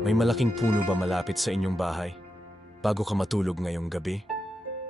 May malaking puno ba malapit sa inyong bahay? Bago ka matulog ngayong gabi?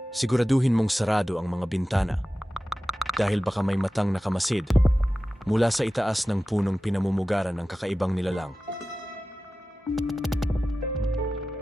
Siguraduhin mong sarado ang mga bintana. Dahil baka may matang nakamasid mula sa itaas ng punong pinamumugaran ng kakaibang nilalang.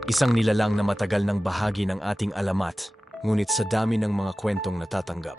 Isang nilalang na matagal ng bahagi ng ating alamat, ngunit sa dami ng mga kwentong natatanggap,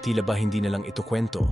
tila ba hindi na lang ito kwento,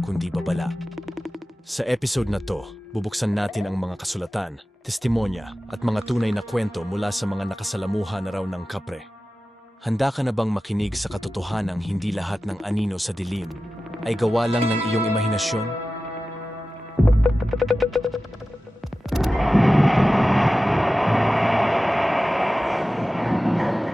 kundi babala. Sa episode na to, bubuksan natin ang mga kasulatan, testimonya at mga tunay na kwento mula sa mga nakasalamuha na raw ng kapre. Handa ka na bang makinig sa katotohanang hindi lahat ng anino sa dilim ay gawa lang ng iyong imahinasyon?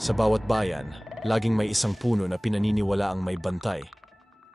Sa bawat bayan, laging may isang puno na pinaniniwala ang may bantay.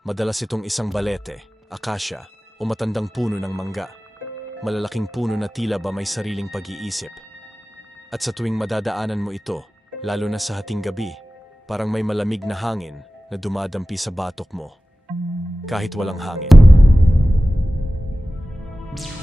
Madalas itong isang balete, akasya, o matandang puno ng mangga. Malalaking puno na tila ba may sariling pag-iisip. At sa tuwing madadaanan mo ito, lalo na sa hating gabi, parang may malamig na hangin na dumadampi sa batok mo. Kahit walang hangin.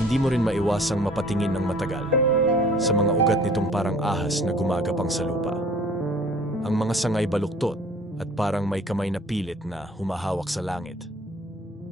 Hindi mo rin maiwasang mapatingin ng matagal sa mga ugat nitong parang ahas na gumagapang sa lupa. Ang mga sangay baluktot at parang may kamay na pilit na humahawak sa langit.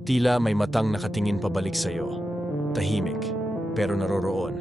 Tila may matang nakatingin pabalik sa iyo. Tahimik, pero naroroon.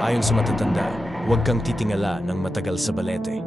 Ayon sa matatanda, huwag kang titingala ng matagal sa balete.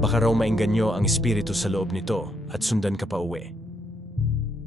Baka raw maingganyo ang espiritu sa loob nito at sundan ka pa uwi.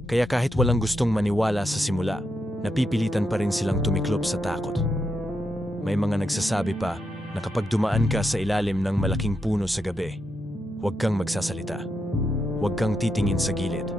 Kaya kahit walang gustong maniwala sa simula, napipilitan pa rin silang tumiklop sa takot. May mga nagsasabi pa na kapag dumaan ka sa ilalim ng malaking puno sa gabi, huwag kang magsasalita. Huwag kang titingin sa gilid.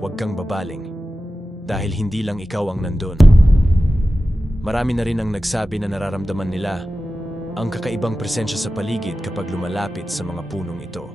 Huwag kang babaling. Dahil hindi lang ikaw ang nandun. Marami na rin ang nagsabi na nararamdaman nila ang kakaibang presensya sa paligid kapag lumalapit sa mga punong ito.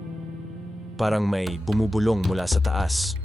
Parang may bumubulong mula sa taas.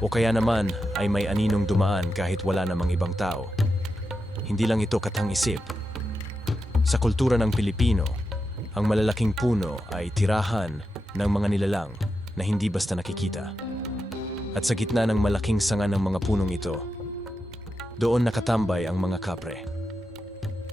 O kaya naman ay may aninong dumaan kahit wala namang ibang tao. Hindi lang ito katang-isip. Sa kultura ng Pilipino, ang malalaking puno ay tirahan ng mga nilalang na hindi basta nakikita. At sa gitna ng malaking sanga ng mga punong ito, doon nakatambay ang mga kapre.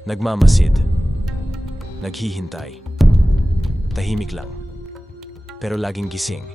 Nagmamasid. Naghihintay. Tahimik lang. Pero laging gising.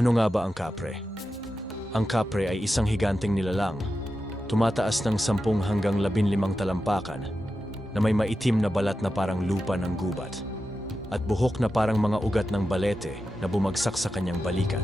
Ano nga ba ang kapre? Ang kapre ay isang higanteng nilalang. Tumataas ng sampung hanggang labinlimang talampakan na may maitim na balat na parang lupa ng gubat at buhok na parang mga ugat ng balete na bumagsak sa kanyang balikat.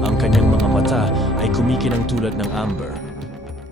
Ang kanyang mga mata ay kumikinang tulad ng amber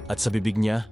at sa bibig niya,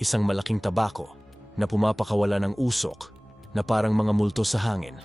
isang malaking tabako na pumapakawala ng usok na parang mga multo sa hangin.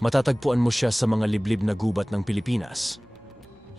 Matatagpuan mo siya sa mga liblib na gubat ng Pilipinas,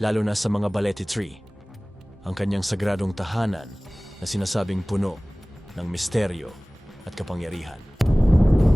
lalo na sa mga balete tree. Ang kanyang sagradong tahanan na sinasabing puno ng misteryo at kapangyarihan.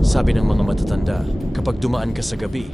Sabi ng mga matatanda, kapag dumaan ka sa gabi,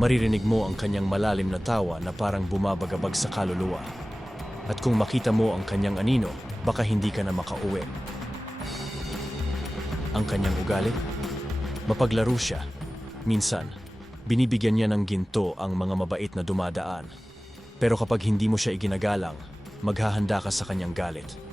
maririnig mo ang kanyang malalim na tawa na parang bumabagabag sa kaluluwa. At kung makita mo ang kanyang anino, baka hindi ka na makauwi. Ang kanyang ugali? Mapaglaro siya. Minsan, binibigyan niya ng ginto ang mga mabait na dumadaan. Pero kapag hindi mo siya iginagalang, maghahanda ka sa kanyang galit.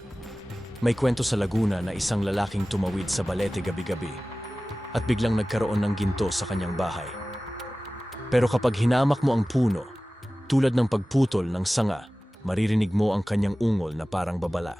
May kwento sa Laguna na isang lalaking tumawid sa balete gabi-gabi at biglang nagkaroon ng ginto sa kanyang bahay. Pero kapag hinamak mo ang puno, tulad ng pagputol ng sanga, maririnig mo ang kanyang ungol na parang babala.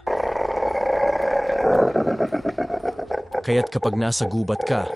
Kaya't kapag nasa gubat ka,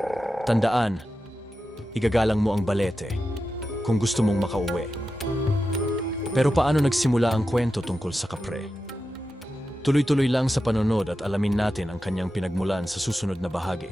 tandaan, igagalang mo ang balete kung gusto mong makauwi. Pero paano nagsimula ang kwento tungkol sa kapre? Tuloy-tuloy lang sa panonood at alamin natin ang kanyang pinagmulan sa susunod na bahagi.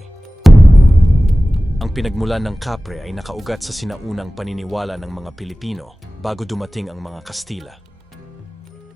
Ang pinagmulan ng kapre ay nakaugat sa sinaunang paniniwala ng mga Pilipino bago dumating ang mga Kastila.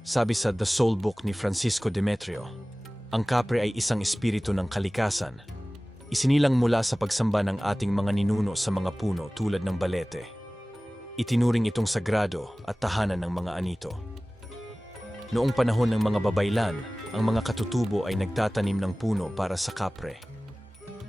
Sabi sa The Soul Book ni Francisco Demetrio, ang kapre ay isang espiritu ng kalikasan. Isinilang mula sa pagsamba ng ating mga ninuno sa mga puno tulad ng balete. Itinuring itong sagrado at tahanan ng mga anito. Noong panahon ng mga babaylan, ang mga katutubo ay nagtatanim ng puno para sa kapre.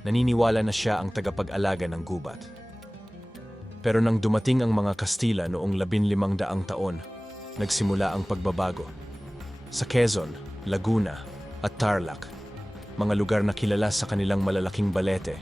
Naniniwala na siya ang tagapag-alaga ng gubat. Pero nang dumating ang mga Kastila noong labinlimang daang taon, nagsimula ang pagbabago. Sa Quezon, Laguna at Tarlac, mga lugar na kilala sa kanilang malalaking balete,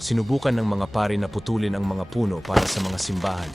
sinubukan ng mga pari na putulin ang mga puno para sa mga simbahan.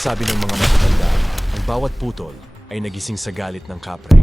Sabi ng mga matatanda, ang bawat putol ay nagising sa galit ng kapre.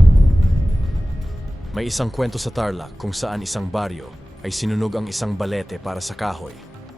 May isang kwento sa Tarlac kung saan isang baryo ay sinunog ang isang balete para sa kahoy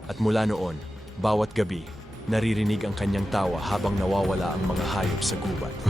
at mula noon, bawat gabi, naririnig ang kanyang tawa habang nawawala ang mga hayop sa gubat.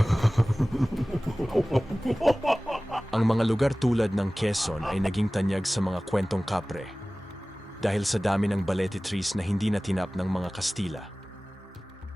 ang mga lugar tulad ng Quezon ay naging tanyag sa mga kwentong kapre dahil sa dami ng balete trees na hindi natinap ng mga Kastila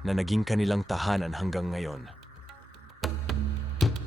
na naging kanilang tahanan hanggang ngayon.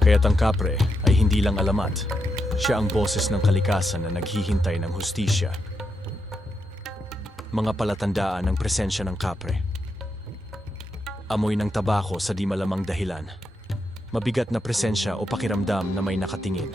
Kaya't ang kapre ay hindi lang alamat, siya ang boses ng kalikasan na naghihintay ng hustisya. Mga palatandaan ng presensya ng kapre. Amoy ng tabako sa di malamang dahilan. Mabigat na presensya o pakiramdam na may nakatingin.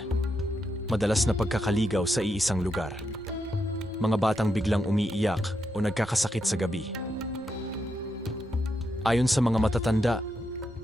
Madalas na pagkakaligaw sa iisang lugar. Mga batang biglang umiiyak o nagkakasakit sa gabi. Ayon sa mga matatanda,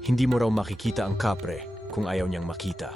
hindi mo raw makikita ang kapre kung ayaw niyang makita.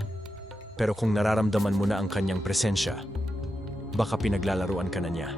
Pero kung nararamdaman mo na ang kanyang presensya, baka pinaglalaruan ka na niya.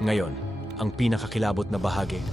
Ngayon, ang pinakakilabot na bahagi,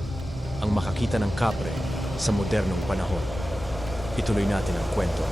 ang makakita ng kapre sa modernong panahon. Ituloy natin ang kwento.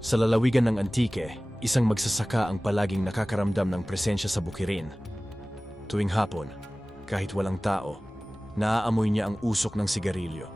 Sa lalawigan ng Antique, isang magsasaka ang palaging nakakaramdam ng presensya sa bukirin. Tuwing hapon, kahit walang tao, naaamoy niya ang usok ng sigarilyo.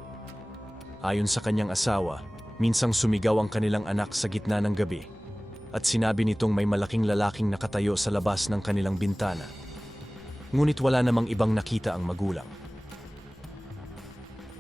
Ayon sa kanyang asawa, minsang sumigaw ang kanilang anak sa gitna ng gabi at sinabi nitong may malaking lalaking nakatayo sa labas ng kanilang bintana. Ngunit wala namang ibang nakita ang magulang.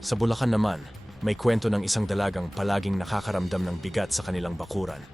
Sa Bulacan naman, may kwento ng isang dalagang palaging nakakaramdam ng bigat sa kanilang bakuran.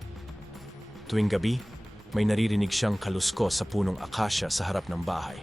Tuwing gabi, may naririnig siyang kalusko sa punong akasya sa harap ng bahay.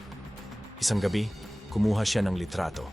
Isang gabi, kumuha siya ng litrato.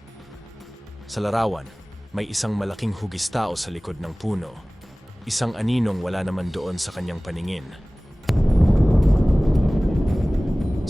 Sa larawan, may isang malaking hugis tao sa likod ng puno. Isang aninong wala naman doon sa kanyang paningin.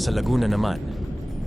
Sa Laguna naman,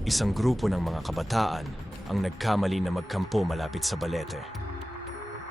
isang grupo ng mga kabataan ang nagkamali na magkampo malapit sa balete.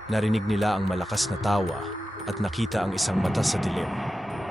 Narinig nila ang malakas na tawa at nakita ang isang mata sa dilim.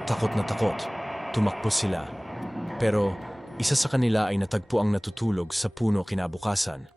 Takot na takot, tumakbo sila. Pero isa sa kanila ay natagpo ang natutulog sa puno kinabukasan.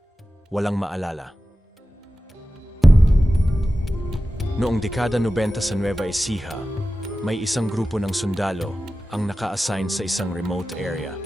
Walang maalala. Noong dekada 90 sa Nueva Ecija, may isang grupo ng sundalo ang naka-assign sa isang remote area.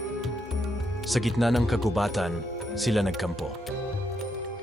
Sa gitna ng kagubatan, sila nagkampo.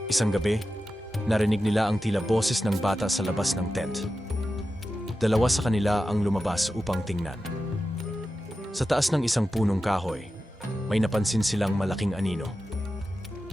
Isang gabi, narinig nila ang tila boses ng bata sa labas ng tent. Dalawa sa kanila ang lumabas upang tingnan. Sa taas ng isang punong kahoy, may napansin silang malaking anino.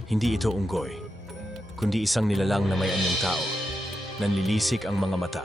Hindi ito unggoy, kundi isang nilalang na may anyong tao. Nanlilisik ang mga mata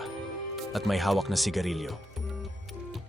at may hawak na sigarilyo.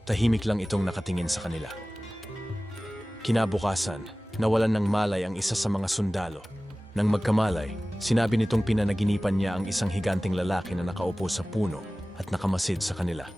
Tahimik lang itong nakatingin sa kanila. Kinabukasan, nawalan ng malay ang isa sa mga sundalo. Nang magkamalay, sinabi nitong pinanaginipan niya ang isang higanting lalaki na nakaupo sa puno at nakamasid sa kanila.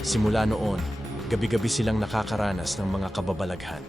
Simula noon, gabi-gabi silang nakakaranas ng mga kababalaghan.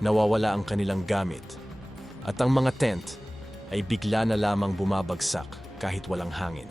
Nawawala ang kanilang gamit at ang mga tent ay bigla na lamang bumabagsak kahit walang hangin.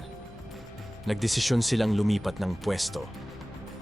Nagdesisyon silang lumipat ng pwesto.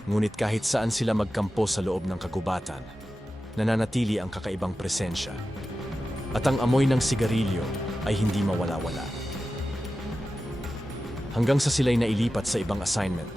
Ngunit kahit saan sila magkampo sa loob ng kagubatan, nananatili ang kakaibang presensya. At ang amoy ng sigarilyo ay hindi mawala-wala. Hanggang sa sila'y nailipat sa ibang assignment,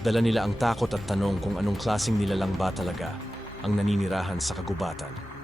dala nila ang takot at tanong kung anong klasing nilalang ba talaga ang naninirahan sa kagubatan.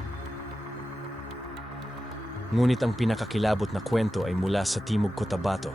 Ngunit ang pinakakilabot na kwento ay mula sa Timog Cotabato.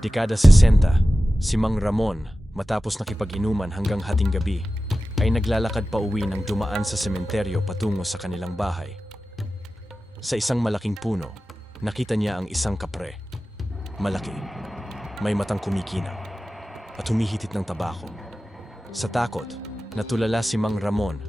Dekada 60, si Mang Ramon, matapos nakipag-inuman hanggang hating gabi, ay naglalakad pa uwi ng dumaan sa sementeryo patungo sa kanilang bahay. Sa isang malaking puno, nakita niya ang isang kapre. Malaki, may matang kumikinang, at humihitit ng tabako. Sa takot, natulala si Mang Ramon,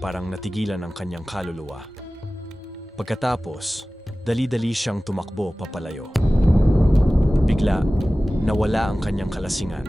parang natigilan ang kanyang kaluluwa. Pagkatapos, dali-dali siyang tumakbo papalayo. Bigla, nawala ang kanyang kalasingan.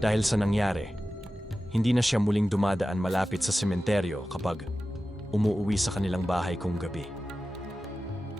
Dahil sa nangyari, hindi na siya muling dumadaan malapit sa sementeryo kapag umuuwi sa kanilang bahay kung gabi.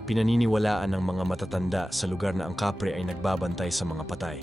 Pinaniniwalaan ng mga matatanda sa lugar na ang kapre ay nagbabantay sa mga patay.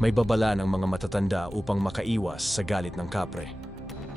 May babala ng mga matatanda upang makaiwas sa galit ng kapre.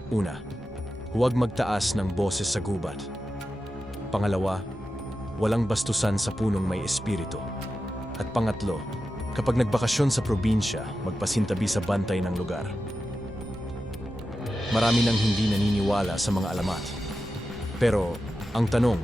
Una, huwag magtaas ng boses sa gubat. Pangalawa, walang bastusan sa punong may espiritu. At pangatlo, kapag nagbakasyon sa probinsya, magpasintabi sa bantay ng lugar. Marami nang hindi naniniwala sa mga alamat. Pero, ang tanong,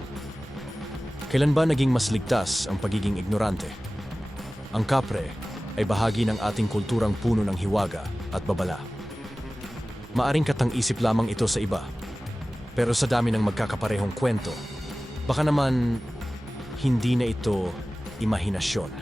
kailan ba naging mas ligtas ang pagiging ignorante? Ang kapre ay bahagi ng ating kulturang puno ng hiwaga at babala. Maaring katang-isip lamang ito sa iba. Pero sa dami ng magkakaparehong kwento, baka naman hindi na ito imahinasyon.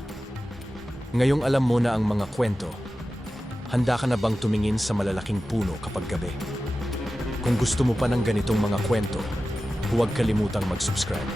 Ngayong alam mo na ang mga kwento, handa ka na bang tumingin sa malalaking puno kapag gabi? Kung gusto mo pa ng ganitong mga kwento, huwag kalimutang mag-subscribe.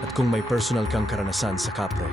At kung may personal kang karanasan sa kapre,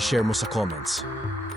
i-share mo sa comments.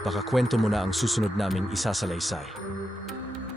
Baka kwento mo na ang susunod naming isasalaysay.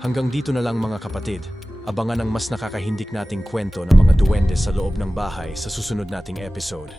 Hanggang dito na lang mga kapatid. Abangan ang mas nakakahindik nating kwento ng mga duwende sa loob ng bahay sa susunod nating episode.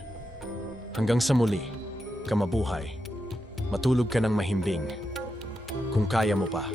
Hanggang sa muli, kamabuhay. Matulog ka ng mahimbing. Kung kaya mo pa.